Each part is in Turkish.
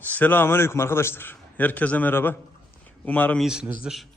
Selamünaleyküm arkadaşlar. Herkese merhaba. Umarım iyisinizdir.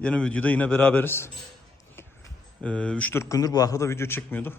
Yeni videoda yine beraberiz. Ee, 3-4 gündür bu hafta video çekmiyorduk.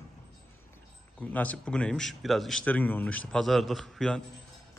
Bu- Nasip bugüneymiş. Biraz işlerin yoğunluğu işte pazardık filan.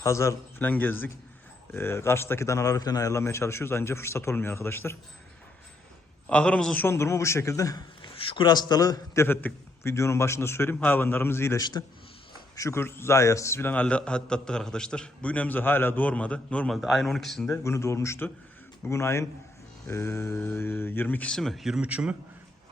Pazar filan gezdik. Ee, karşıdaki danaları filan ayarlamaya çalışıyoruz. Ancak fırsat olmuyor arkadaşlar. Ahırımızın son durumu bu şekilde. Şükür hastalığı def ettik. Videonun başında söyleyeyim. Hayvanlarımız iyileşti. Şükür zayiatsız halle- atlattık arkadaşlar. Bugün emzi hala doğurmadı. Normalde ayın 12'sinde günü doğurmuştu. Bugün ayın eee 22'si mi 23'ü mü?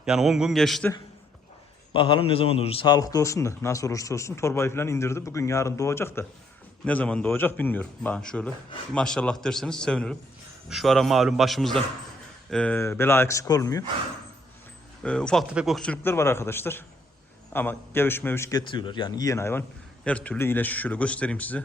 Yani 10 gün geçti. Bakalım ne zaman doğacak. Sağlıklı olsun da nasıl olursa olsun torbayı falan indirdi. Bugün yarın doğacak da ne zaman doğacak bilmiyorum. Ben şöyle maşallah derseniz sevinirim. Şu ara malum başımızdan eee bela eksik olmuyor. Eee, ufak tefek öksürükler var arkadaşlar. Ama geviş meviş getiriyorlar. Yani yiyen hayvan her türlü iyileşiyor. Şöyle göstereyim size.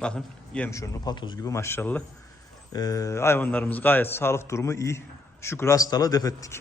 Bakın yemiş onu patoz gibi maşallah. Ee, hayvanlarımız gayet sağlık durumu iyi. Şükür hastalığı def ettik.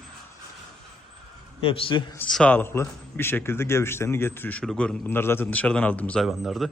Hepsi sağlıklı bir şekilde gevişlerini getiriyor. Şöyle görün bunlar zaten dışarıdan aldığımız hayvanlardı.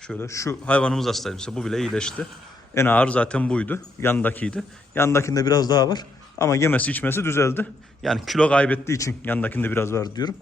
Şöyle şu hayvanımız hastaydı mesela bu bile iyileşti. En ağır zaten buydu. Yandakiydi. Yandakinde biraz daha var. Ama yemesi içmesi düzeldi. Yani kilo kaybettiği için yandakinde biraz var diyorum.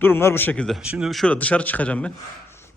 Durumlar bu şekilde. Şimdi şöyle dışarı çıkacağım ben.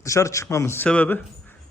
Dışarı çıkmamın sebebi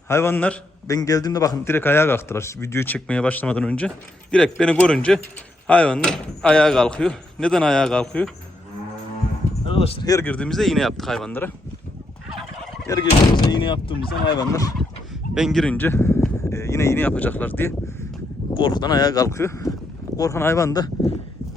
hayvanlar ben geldiğimde bakın direkt ayağa kalktılar. Videoyu çekmeye başlamadan önce. Direkt beni görünce hayvanlar ayağa kalkıyor. Neden ayağa kalkıyor? Arkadaşlar her girdiğimizde iğne yaptık hayvanlara. Her girdiğimizde iğne yaptığımızda hayvanlar ben girince e, yine iğne yapacaklar diye korkudan ayağa kalkıyor. Korkan hayvan da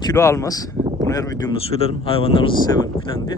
kilo almaz. Bunu her videomda söylerim. Hayvanlarımızı sevin falan diye.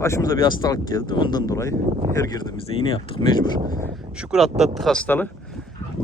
Başımıza bir hastalık geldi. Ondan dolayı her girdiğimizde iğne yaptık mecbur. Şükür atlattık hastalığı.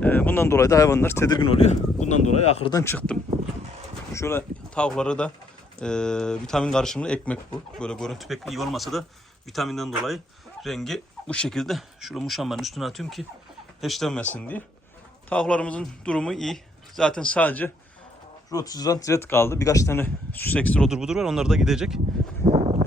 Ee, bundan dolayı da hayvanlar tedirgin oluyor. Bundan dolayı ahırdan çıktım. Şöyle tavukları da e, vitamin karışımlı ekmek bu. Böyle görüntü pek iyi olmasa da vitaminden dolayı rengi bu şekilde. Şöyle muşambanın üstüne atıyorum ki heşlenmesin diye. Tavuklarımızın durumu iyi. Zaten sadece Rotsuzan red kaldı. Birkaç tane süs ekstra odur budur var. Onlar da gidecek.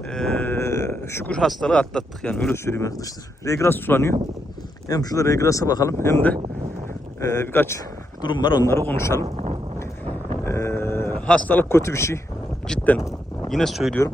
Ee, şükür hastalığı atlattık yani öyle söyleyeyim arkadaşlar. Regras sulanıyor. Hem şurada regrasa bakalım hem de e, birkaç durum var onları konuşalım. Ee, hastalık kötü bir şey. Cidden yine söylüyorum.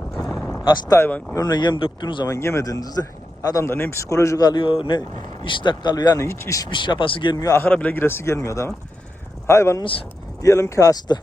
Hasta hayvan önüne yem döktüğünüz zaman yemediğinizde adamda ne psikoloji kalıyor ne iştah kalıyor. Yani hiç iş iş yapası gelmiyor. Ahıra bile giresi gelmiyor adamın. Hayvanımız diyelim ki hasta.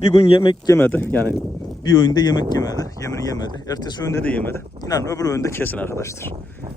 Bir gün yemek yemedi. Yani bir öğünde yemek yemedi. Yemini yemedi. Ertesi öğünde de yemedi. İnan öbür öğünde kesin arkadaşlar.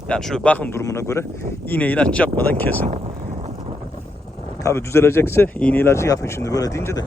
Yani şöyle bakın durumuna göre iğne ilaç yapmadan kesin. Tabi düzelecekse iğne ilacı yapın şimdi böyle deyince de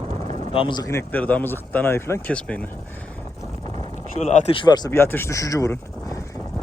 damızlık inekleri, damızlık danayı falan kesmeyin. Şöyle ateşi varsa bir ateş düşürücü vurun.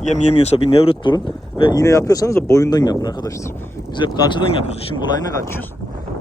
Yem yemiyorsa bir nevrit vurun. Ve iğne yapıyorsanız da boyundan yapın arkadaşlar. Biz hep kalçadan yapıyoruz. İşin kolayına kaçıyoruz.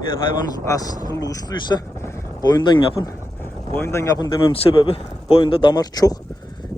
Eğer hayvanınız asıllı usluysa boyundan yapın. Boyundan yapın dememin sebebi boyunda damar çok.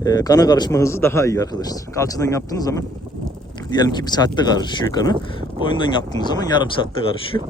E, kana karışma hızı daha iyi arkadaşlar. Kalçadan yaptığınız zaman diyelim ki bir saatte karışıyor kanı. Boyundan yaptığınız zaman yarım saatte karışıyor.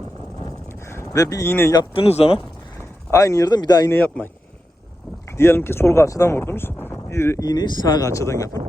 Ve bir iğne yaptığınız zaman aynı yerden bir daha iğne yapmayın. Diyelim ki sol kalçadan vurdunuz. Bir iğneyi sağ kalçadan yapın.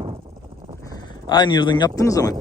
Aynı yerden yaptığınız zaman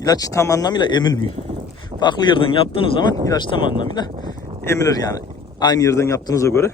ilaç tam anlamıyla emilmiyor. Farklı yerden yaptığınız zaman ilaç tam anlamıyla emilir yani. Aynı yerden yaptığınıza göre.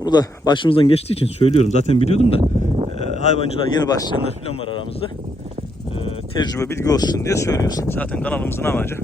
Bunu da başımızdan geçtiği için söylüyorum. Zaten biliyordum da e, hayvancılar yeni başlayanlar falan var aramızda. E, tecrübe bilgi olsun diye söylüyoruz. Zaten kanalımızın amacı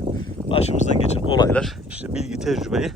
başımızdan geçen olaylar, işte bilgi tecrübeyi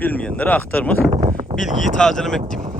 bilmeyenlere aktarmak, bilgiyi tazelemek diyeyim.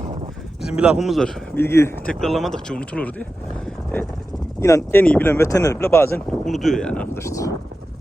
Bizim bir lafımız var. Bilgiyi tekrarlamadıkça unutulur diye. E, inan en iyi bilen veteriner bile bazen unutuyor yani arkadaşlar.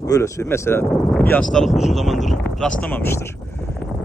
Öyle söyleyeyim. Mesela bir hastalık uzun zamandır rastlamamıştır.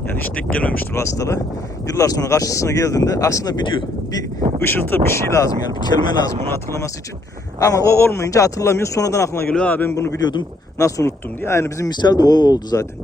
Yani hiç denk gelmemiştir o hastalığa. Yıllar sonra karşısına geldiğinde aslında biliyor. Bir ışıltı bir şey lazım yani bir kelime lazım onu hatırlaması için. Ama o olmayınca hatırlamıyor. Sonradan aklına geliyor. Aa ben bunu biliyordum. Nasıl unuttum diye. Yani bizim misal de o oldu zaten.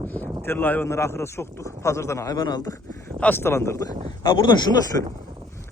Telli hayvanları ahıra soktuk. Pazardan hayvan aldık. Hastalandırdık. Ha buradan şunu da söyleyeyim.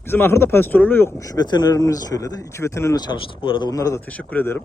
Bizim ahırda pasteurolo yokmuş. Veterinerimiz söyledi. İki veterinerle çalıştık bu arada. Onlara da teşekkür ederim.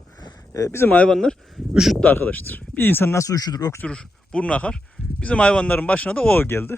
Ee, bizim hayvanlar üşüttü arkadaşlar. Bir insan nasıl üşüdür, öksürür, burnu akar. Bizim hayvanların başına da o geldi.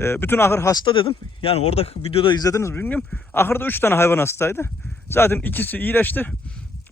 Ee, bütün ahır hasta dedim. Yani orada videoda izlediniz mi bilmiyorum. Ahırda üç tane hayvan hastaydı. Zaten ikisi iyileşti.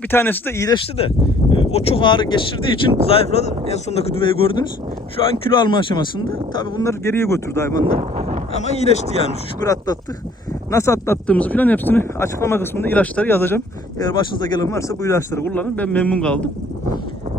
Bir tanesi de iyileşti de. O çok ağrı geçirdiği için zayıfladı. En sondaki düveyi gördünüz. Şu an kilo alma aşamasında. Tabi bunları geriye götürdü hayvanlar. Ama iyileşti yani. Şükür atlattık. Nasıl atlattığımızı falan hepsini açıklama kısmında ilaçları yazacağım. Eğer başınıza gelen varsa bu ilaçları kullanın. Ben memnun kaldım.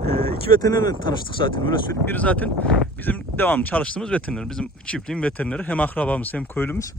Ee, iki veterinerle tanıştık zaten öyle söyleyeyim. Biri zaten bizim devam çalıştığımız veteriner. Bizim çiftliğin veterineri. Hem akrabamız hem köylümüz.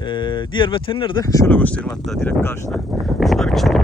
Ee, diğer veteriner de şöyle göstereyim hatta direkt karşıda. Şurada bir çiftlik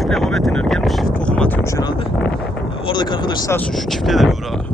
çiftliğe veteriner gelmiş tohum atıyormuş herhalde. Oradaki arkadaş sağ olsun şu çiftliğe de diyor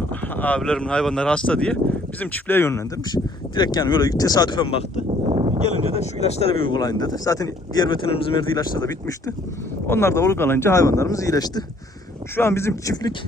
abilerimin hayvanları hasta diye bizim çiftliğe yönlendirmiş. Direkt yani böyle tesadüfen baktı. Gelince de şu ilaçları bir uygulayın dedi. Zaten diğer veterinerimizin verdiği ilaçlar da bitmişti. Onlar da uygulayınca hayvanlarımız iyileşti. Şu an bizim çiftlik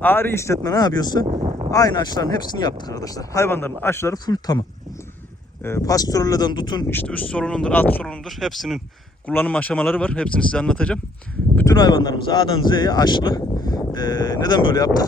ağrı işletme ne yapıyorsa aynı aşıların hepsini yaptık arkadaşlar. Hayvanların aşıları full tamam. E, pasteurleden tutun işte üst sorunundur, alt sorunundur. Hepsinin kullanım aşamaları var. Hepsini size anlatacağım. Bütün hayvanlarımız A'dan Z'ye aşılı. E, neden böyle yaptık?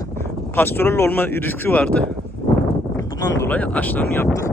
Pasteurel olma riski vardı. Bundan dolayı aşılarını yaptık.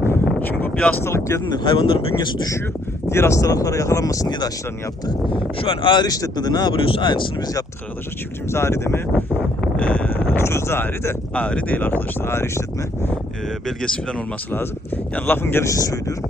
Çünkü bir hastalık geldiğinde hayvanların bünyesi düşüyor. Diğer hastalıklara yakalanmasın diye de aşılarını yaptık. Şu an ağrı işletmede ne yapıyorsa aynısını biz yaptık arkadaşlar. Çiftçimiz ağrı demeye e, sözde ağrı de ağrı değil arkadaşlar. Ağrı işletme e, belgesi falan olması lazım. Yani lafın gelişi söylüyorum.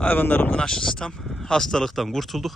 Hayvanlarımızın aşısı tam. Hastalıktan kurtulduk.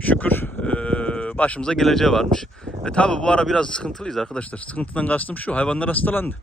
Şükür e, başımıza geleceği varmış. E tabi bu ara biraz sıkıntılıyız arkadaşlar. Sıkıntıdan kastım şu. Hayvanlar hastalandı.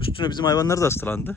Üstüne bizim hayvanlar da hastalandı.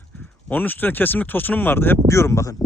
Onun üstüne kesimlik tosunum vardı. Hep diyorum bakın.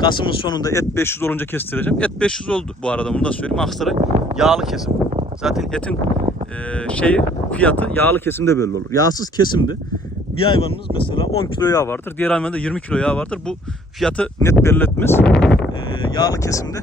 Kasım'ın sonunda et 500 olunca kestireceğim. Et 500 oldu bu arada bunu da söyleyeyim. Aksaray yağlı kesim. Zaten etin e, şeyi fiyatı yağlı kesimde belli olur. Yağsız kesimde bir hayvanınız mesela 10 kilo yağ vardır. Diğer hayvanda 20 kilo yağ vardır. Bu fiyatı net belli etmez. E, yağlı kesimde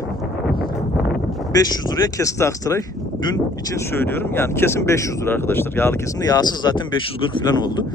500 liraya kesti Aksaray. Dün için söylüyorum. Yani kesim 500 lira arkadaşlar. Yağlı kesimde. Yağsız zaten 540 falan oldu.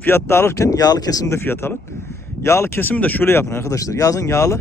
Fiyatta alırken yağlı kesimde fiyat alın. Yağlı kesimi de şöyle yapın arkadaşlar. Yazın yağlı,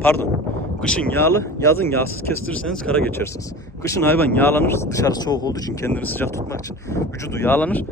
pardon, kışın yağlı, yazın yağsız kestirirseniz kara geçersiniz. Kışın hayvan yağlanır, dışarı soğuk olduğu için kendini sıcak tutmak için vücudu yağlanır.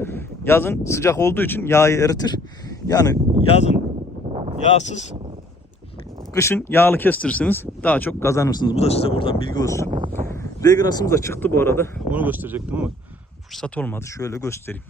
Yazın sıcak olduğu için yağı eritir. Yani yazın yağsız, kışın yağlı kestirirseniz daha çok kazanırsınız. Bu da size buradan bilgi olsun. Regrasımız da çıktı bu arada. Onu gösterecektim ama fırsat olmadı. Şöyle göstereyim.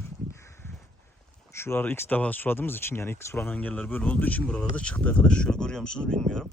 Şuraları ilk defa suladığımız için yani ilk sulanan yerler böyle olduğu için buralarda çıktı arkadaş. Şöyle görüyor musunuz bilmiyorum.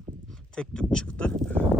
Tek tük çıktı.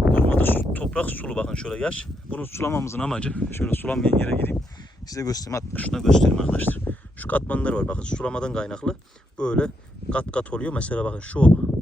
Normalde toprak sulu bakın şöyle yaş. Bunu sulamamızın amacı şöyle sulanmayan yere gideyim. Size göstereyim. Hatta şuna göstereyim arkadaşlar. Şu katmanlar var bakın sulamadan kaynaklı. Böyle kat kat oluyor. Mesela bakın şu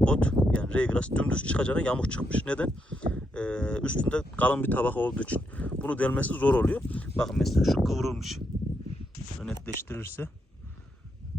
ot yani regras dümdüz çıkacağına yamuk çıkmış. Neden? Ee, üstünde kalın bir tabaka olduğu için. Bunu delmesi zor oluyor. Bakın mesela şu kıvrılmış. Netleştirirse.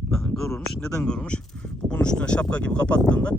Bakın kıvrılmış. Neden kıvrılmış? Bu bunun üstüne şapka gibi kapattığında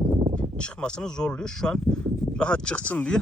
çıkmasını zorluyor. Şu an rahat çıksın diye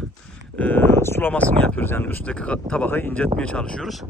e, sulamasını yapıyoruz. Yani üstteki ka- tabakayı inceltmeye çalışıyoruz.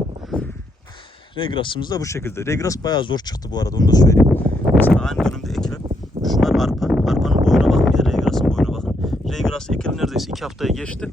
Regrasımız da bu şekilde. Regras bayağı zor çıktı bu arada onu da söyleyeyim. Mesela aynı dönemde ekilen şunlar arpa. Arpanın boyuna bakın bir de regrasın boyuna bakın. Regras ekili neredeyse iki haftaya geçti.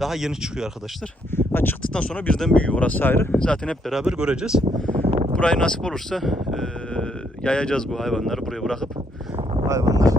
Daha yeni çıkıyor arkadaşlar. Ha, çıktıktan sonra birden büyüyor. Orası ayrı. Zaten hep beraber göreceğiz. Burayı nasip olursa e, yayacağız bu hayvanları buraya bırakıp hayvanlar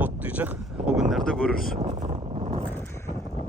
otlayacak. O günleri de görürüz.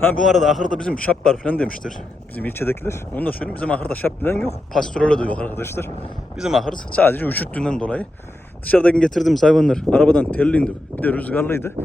Ha bu arada ahırda bizim şap var falan demiştir. Bizim ilçedekiler. Onu da söyleyeyim. Bizim ahırda şap falan yok. Pastrole de yok arkadaşlar. Bizim ahır sadece üşüttüğünden dolayı. Dışarıdaki getirdiğimiz hayvanlar arabadan telliydi. Bir de rüzgarlıydı.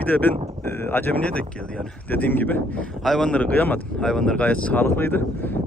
Bir de ben e, acemiliğe denk geldi yani. Dediğim gibi hayvanları kıyamadım. Hayvanlar gayet sağlıklıydı.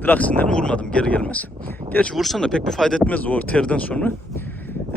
Draksinlerini vurmadım geri gelmez. Gerçi vursan da pek bir fayda etmezdi o terden sonra.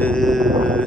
Eee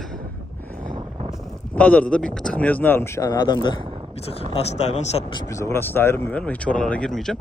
Pazarda da bir tık nezle almış. Yani adam da bir tık hasta hayvan satmış bize. Orası da ayrı bir yer. Hiç oralara girmeyeceğim.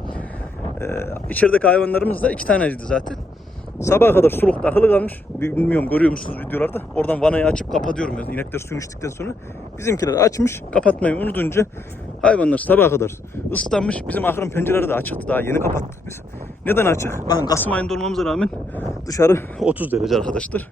Ee, içerideki hayvanlarımız da iki taneydi zaten. Sabaha kadar suluk takılı kalmış. Bilmiyorum görüyor musunuz videolarda. Oradan vanayı açıp kapatıyorum. Yani inekler suyunu içtikten sonra. Bizimkiler açmış. Kapatmayı unutunca hayvanlar sabaha kadar ıslanmış. Bizim ahırın pencereleri de açıktı. Daha yeni kapattık biz. Neden açık? Bakın Kasım ayında olmamıza rağmen dışarı 30 derece arkadaşlar.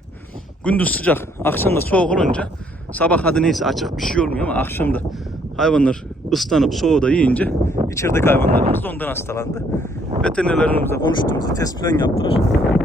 Gündüz sıcak, akşam da soğuk olunca sabah hadi neyse açık bir şey olmuyor ama akşam da hayvanlar ıslanıp soğuğu da yiyince içerideki hayvanlarımız da ondan hastalandı. Veterinerlerimizle konuştuğumuzda test falan yaptılar.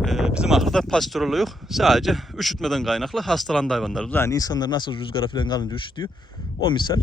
Ee, bizim ahırda pasteurolo yok. Sadece üşütmeden kaynaklı hastalandı hayvanlarımız. Yani insanlar nasıl rüzgara falan kalınca üşütüyor. O misal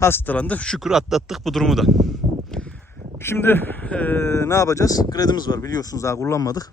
hastalandı. Şükür atlattık bu durumu da. Şimdi eee, ne yapacağız? Kredimiz var biliyorsunuz daha kullanmadık.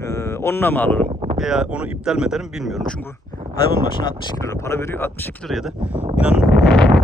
Ee, onunla mı alırım veya onu iptal mi ederim bilmiyorum. Çünkü hayvan başına 62 lira para veriyor. 62 liraya da inanın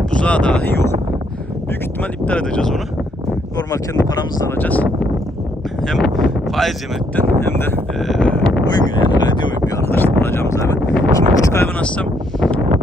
buzağı dahi yok. Büyük ihtimal iptal edeceğiz onu. Normal kendi paramızla alacağız. Hem faiz yemekten hem de e, uymuyor yani. Kredi uymuyor arkadaşlar alacağımız hayvan. Şimdi küçük hayvan açsam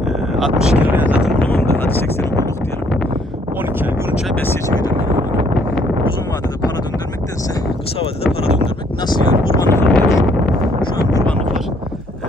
e, 62 liraya zaten bulamam da hadi 80'i bulduk diyelim. 12 ay 13 ay besleyici gireceğim ben hayvana. Uzun vadede para döndürmektense kısa vadede para döndürmek nasıl yani kurbanlıklar diye. Şu an kurbanlıklar e,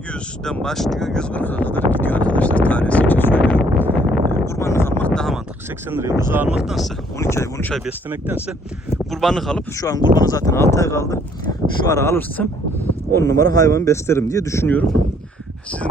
100'den başlıyor 140'a kadar gidiyor arkadaşlar tanesi için söylüyorum. E, kurbanlık almak daha mantıklı. 80 liraya buzağı almaktansa 12 ay 13 ay beslemektense kurbanlık alıp şu an kurbanı zaten 6 ay kaldı. Şu ara alırsam 10 numara hayvan beslerim diye düşünüyorum. Sizin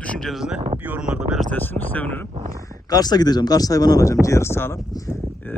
düşünceniz ne? Bir yorumlarda belirtirseniz sevinirim. Kars'a gideceğim. Kars hayvanı alacağım. Ciğeri sağlam. Ee,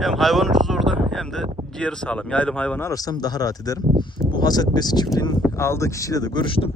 hem hayvan ucuz orada hem de ciğeri sağlam. Yaylım hayvanı alırsam daha rahat ederim. Bu Haset Besi çiftliğinin aldığı kişiyle de görüştüm.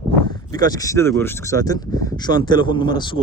Birkaç kişiyle de görüştük zaten. Şu an telefon numarası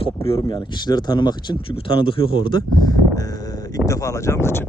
topluyorum yani kişileri tanımak için. Çünkü tanıdık yok orada. Ee, ilk defa alacağımız için.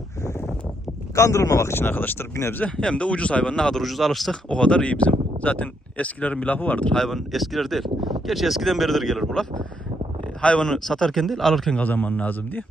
Kandırılmamak için arkadaşlar bir nebze. Hem de ucuz hayvan ne kadar ucuz alırsak o kadar iyi bizim. Zaten eskilerin bir lafı vardır. Hayvan eskiler değil. Gerçi eskiden beridir gelir bu laf. E, Hayvanı satarken değil alırken kazanman lazım diye.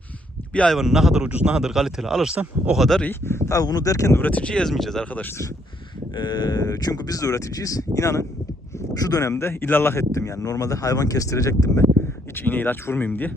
Bir hayvanı ne kadar ucuz ne kadar kaliteli alırsam o kadar iyi. Tabi bunu derken de üreticiyi ezmeyeceğiz arkadaşlar. E, çünkü biz de üreticiyiz. İnanın şu dönemde illallah ettim yani. Normalde hayvan kestirecektim ben. Hiç iğne ilaç vurmayayım diye.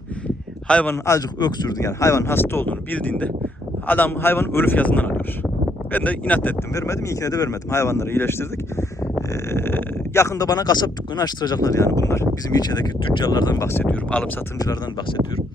Hayvanın azıcık öksürdü yani hayvanın hasta olduğunu bildiğinde adam hayvanı ölü fiyatından alıyor. Ben de inat ettim vermedim. İlkine de vermedim. Hayvanları iyileştirdik. Ee, yakında bana kasap dükkanı açtıracaklar yani bunlar. Bizim ilçedeki tüccarlardan bahsediyorum. Alım satımcılardan bahsediyorum.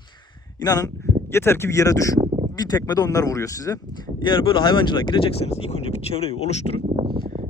İnanın yeter ki bir yere düşün. Bir tekmede onlar vuruyor size. Eğer böyle hayvancılığa girecekseniz ilk önce bir çevreyi oluşturun.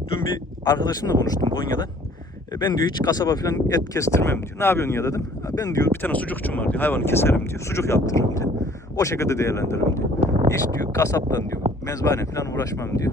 Dün bir arkadaşımla konuştum Konya'da. E, Ben diyor hiç kasaba falan et kestirmem diyor. Ne yapıyorsun ya dedim. "Ha, Ben diyor bir tane sucukçum var diyor. Hayvanı keserim diyor. Sucuk yaptırırım diyor. O şekilde değerlendiririm diyor. Hiç diyor kasapla diyor. Mezbahane falan uğraşmam diyor.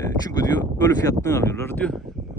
E, Çünkü diyor ölü fiyattan alıyorlar diyor.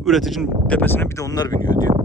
Üreticinin tepesine bir de onlar biniyor diyor.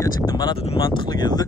Gerçekten bana da dün mantıklı geldi.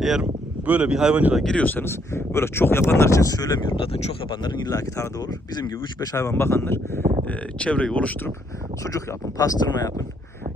Eğer böyle bir hayvancılığa giriyorsanız böyle çok yapanlar için söylemiyorum. Zaten çok yapanların illaki tanıdığı olur. Bizim gibi 3-5 hayvan bakanlar e, çevreyi oluşturup sucuk yapın, pastırma yapın.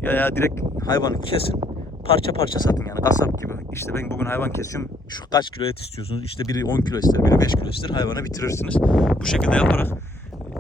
Ya, ya direkt hayvanı kesin. Parça parça satın yani kasap gibi. İşte ben bugün hayvan kesiyorum. Şu kaç kilo et istiyorsunuz? İşte biri 10 kilo ister, biri 5 kilo ister. Hayvana bitirirsiniz. Bu şekilde yaparak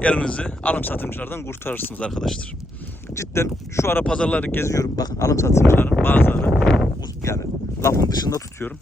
elinizi alım satımcılardan kurtarırsınız arkadaşlar. Cidden şu ara pazarları geziyorum. Bakın alım satımcıların bazıları yani lafın dışında tutuyorum.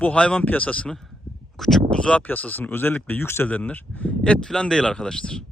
Bu hayvan piyasasını küçük buzağı piyasasını özellikle yükselenler et falan değil arkadaşlar.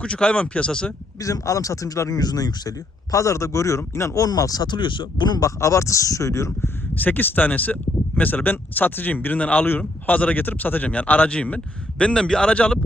Küçük hayvan piyasası bizim alım satımcıların yüzünden yükseliyor. Pazarda görüyorum. inan 10 mal satılıyorsa bunun bak abartısı söylüyorum. 8 tanesi mesela ben satıcıyım birinden alıyorum. Pazara getirip satacağım. Yani aracıyım ben. Benden bir aracı alıp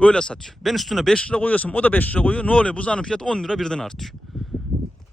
öyle satıyor. Ben üstüne 5 lira koyuyorsam o da 5 lira koyuyor. Ne oluyor? Buzağının fiyatı 10 lira birden artıyor.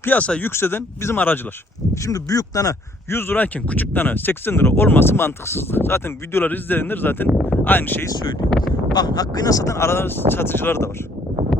Piyasa yükselen bizim aracılar. Şimdi büyük tane 100 lirayken küçük tane 80 lira olması mantıksızdır. Zaten videoları izleyenler zaten aynı şeyi söylüyor. Bak hakkıyla satan aralar satıcılar da var.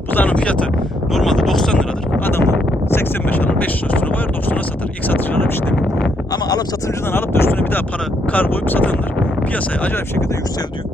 Buzağının fiyatı normalde 90 liradır. Adam da 85 alır 5 lira üstüne koyar 90'a satar. İlk satıcılara bir şey demiyor. Ama alıp satıcıdan alıp da üstüne bir daha para kar koyup satanlar piyasayı acayip şekilde yükseltiyor.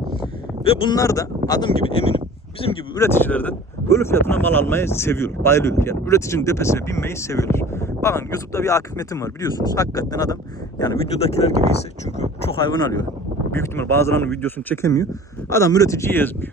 Ve bunlar da adım gibi eminim bizim gibi üreticilerden ölü fiyatına mal almayı seviyorlar. Bayılıyorlar. Yani üreticinin tepesine binmeyi seviyorlar. Bakın YouTube'da bir Akif Metin var biliyorsunuz. Hakikaten adam yani videodakiler gibi ise çünkü çok hayvan alıyor. Büyük ihtimal bazılarının videosunu çekemiyor. Adam üreticiyi ezmiyor.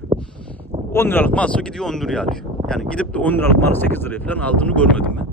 10 liralık malsa gidiyor 10 liraya alıyor. Yani gidip de 10 liralık malı 8 liraya falan aldığını görmedim ben.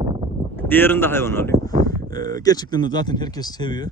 Diğerinde hayvan alıyor. Ee, gerçekten de zaten herkes seviyor.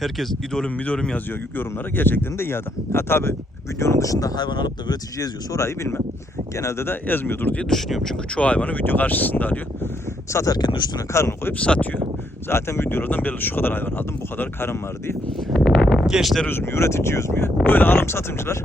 Herkes idolüm idolüm yazıyor yorumlara. Gerçekten de iyi adam. Ha tabi videonun dışında hayvan alıp da üretici eziyorsa orayı bilmem. Genelde de ezmiyordur diye düşünüyorum. Çünkü çoğu hayvanı video karşısında alıyor. Satarken üstüne karını koyup satıyor. Zaten videolardan belli şu kadar hayvan aldım bu kadar karım var diye. Gençler üzmüyor, üretici üzmüyor. Böyle alım satımcılar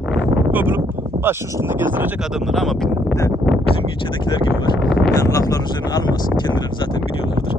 öbürüp baş üstünde gezdirecek adamlar ama de bizim ilçedekiler gibi var. Yani laflar üzerine almasın. Kendileri zaten biliyorlardır.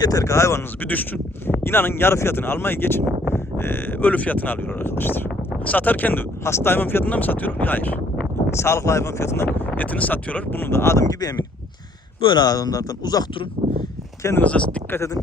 Yeter ki hayvanınız bir düşsün. İnanın yarı fiyatını almayı geçin. Ee, ölü fiyatını alıyorlar arkadaşlar. Satarken de hasta hayvan fiyatından mı satıyorlar? Hayır. Sağlıklı hayvan fiyatından etini satıyorlar. Bunu da adım gibi eminim. Böyle adamlardan uzak durun. Kendinize dikkat edin.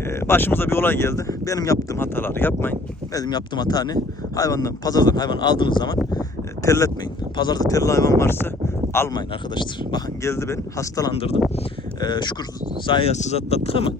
Ee, başımıza bir olay geldi. Benim yaptığım hataları yapmayın. Benim yaptığım hata ne? Hayvandan, pazardan hayvan aldığınız zaman terletmeyin. Pazarda terli hayvan varsa almayın arkadaşlar. Bakın geldi ben hastalandırdım. Ee, şükür zayiatsız atlattık ama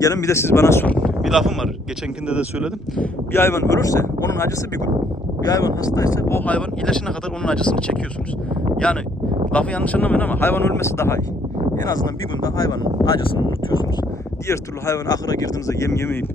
gelin bir de siz bana sorun. Bir lafım var. Geçenkinde de söyledim. Bir hayvan ölürse onun acısı bir gün. Bir hayvan hastaysa o hayvan iyileşene kadar onun acısını çekiyorsunuz. Yani lafı yanlış anlamayın ama hayvan ölmesi daha iyi. En azından bir günde hayvanın acısını unutuyorsunuz. Diğer türlü hayvan ahıra girdiğinizde yem yemeyip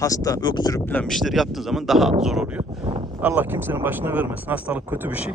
hasta, öksürüp falan bir şeyler yaptığın zaman daha zor oluyor. Allah kimsenin başına vermesin. Hastalık kötü bir şey.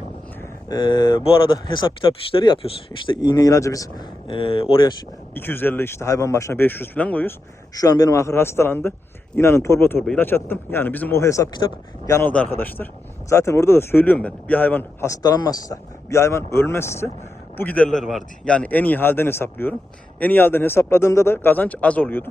Ee, bu arada hesap kitap işleri yapıyoruz. İşte iğne ilacı biz e, oraya 250 işte hayvan başına 500 falan koyuyoruz. Şu an benim ahır hastalandı. İnanın torba torba ilaç attım. Yani bizim o hesap kitap yanıldı arkadaşlar. Zaten orada da söylüyorum ben. Bir hayvan hastalanmazsa, bir hayvan ölmezse bu giderler var diye. Yani en iyi halden hesaplıyorum. En iyi halden hesapladığımda da kazanç az oluyordu.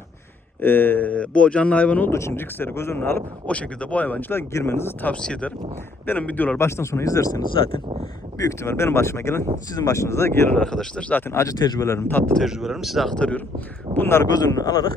Ee, bu canlı hayvan olduğu için riskleri göz önüne alıp o şekilde bu hayvancılığa girmenizi tavsiye ederim. Benim videoları baştan sona izlerseniz zaten büyük ihtimal benim başıma gelen sizin başınıza da gelir arkadaşlar. Zaten acı tecrübelerimi, tatlı tecrübelerimi size aktarıyorum. Bunları göz önüne alarak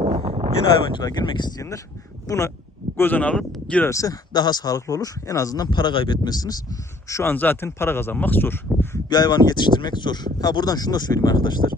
yeni hayvancılığa girmek isteyenler buna göz önüne alıp girerse daha sağlıklı olur. En azından para kaybetmezsiniz. Şu an zaten para kazanmak zor. Bir hayvanı yetiştirmek zor. Ha buradan şunu da söyleyeyim arkadaşlar.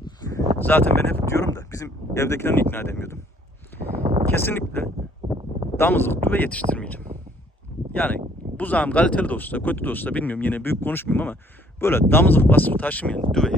Zaten ben hep diyorum da bizim evdekilerini ikna edemiyordum. Kesinlikle damızlık düve yetiştirmeyeceğim. Yani buzağım kaliteli de olsa, kötü de bilmiyorum yine büyük konuşmayayım ama böyle damızlık vasfı taşımayan düveyi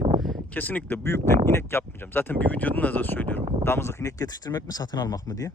kesinlikle büyükten inek yapmayacağım. Zaten bir videoda da söylüyorum. Damızlık inek yetiştirmek mi satın almak mı diye.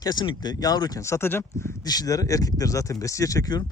Kesinlikle yavruyken satacağım. Dişileri, erkekleri zaten besiye çekiyorum.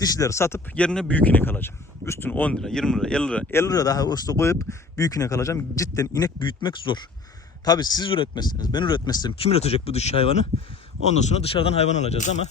Dişileri satıp yerine büyük inek alacağım. Üstüne 10 lira, 20 lira, 50 lira, 50 lira daha üstüne koyup büyük inek alacağım. Cidden inek büyütmek zor. Tabii siz üretmezsiniz. Ben üretmezsem kim üretecek bu dişi hayvanı? Ondan sonra dışarıdan hayvan alacağız ama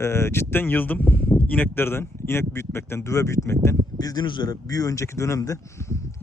e, cidden yıldım ineklerden, inek büyütmekten, düve büyütmekten. Bildiğiniz üzere bir önceki dönemde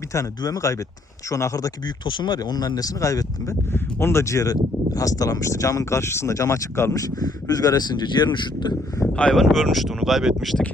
bir tane düvemi kaybettim. Şu an ahırdaki büyük tosun var ya onun annesini kaybettim ben. Onun da ciğeri hastalanmıştı. Camın karşısında cam açık kalmış. Rüzgar esince ciğerini üşüttü. Hayvan ölmüştü onu kaybetmiştik.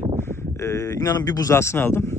Ee, inanın bir buzağısını aldım.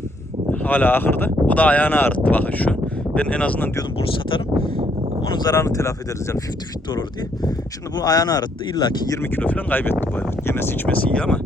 Hala ahırda. O da ayağını ağrıttı bakın şu an. Ben en azından diyordum bunu satarım. Onun zararını telafi ederiz yani 50-50 olur diye. Şimdi bunu ayağını ağrıttı. İlla ki 20 kilo falan kaybetti bu hayvan. Yemesi içmesi iyi ama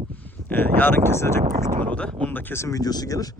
e, yarın kesilecek büyük ihtimal o da. Onun da kesin videosu gelir.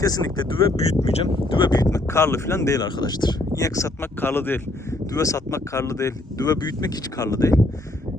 Kesinlikle düve büyütmeyeceğim. Düve büyütmek karlı falan değil arkadaşlar. İnek satmak karlı değil. Düve satmak karlı değil. Düve büyütmek hiç karlı değil.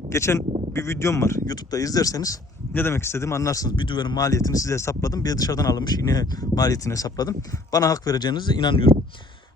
Geçen bir videom var. YouTube'da izlerseniz ne demek istediğimi anlarsınız. Bir düvenin maliyetini size hesapladım. Bir dışarıdan alınmış ineğe maliyetini hesapladım. Bana hak vereceğinize inanıyorum.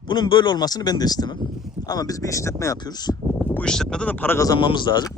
Bunun böyle olmasını ben de istemem. Ama biz bir işletme yapıyoruz. Bu işletmede de para kazanmamız lazım.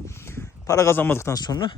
Para kazanmadıktan sonra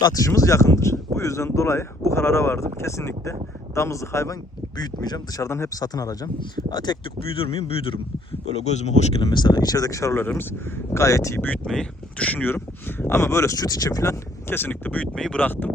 batışımız yakındır. Bu yüzden dolayı bu karara vardım. Kesinlikle damızlık hayvan büyütmeyeceğim. Dışarıdan hep satın alacağım. Ha, tek tük büyüdür müyüm? Büyüdürüm. Böyle gözüme hoş gelen mesela içerideki şarollarımız gayet iyi büyütmeyi düşünüyorum. Ama böyle süt için falan kesinlikle büyütmeyi bıraktım.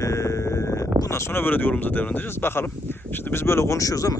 Ee, bundan sonra böyle yolumuza devam edeceğiz. Bakalım. Şimdi biz böyle konuşuyoruz ama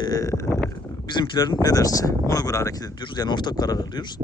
e, bizimkilerin ne derse ona göre hareket ediyoruz. Yani ortak karar alıyoruz.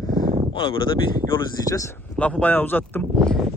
Ona göre de bir yol izleyeceğiz. Lafı bayağı uzattım.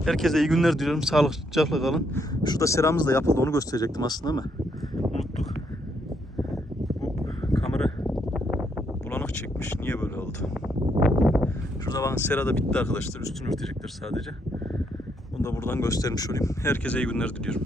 Herkese iyi günler diliyorum. Sağlıcakla kalın. Şurada seramız da yapıldı. Onu gösterecektim aslında ama unuttuk. Bu kamera bulanık çekmiş. Niye böyle oldu? Şurada bakın sera da bitti arkadaşlar. Üstünü örtecekler sadece. Bunu da buradan göstermiş olayım. Herkese iyi günler diliyorum.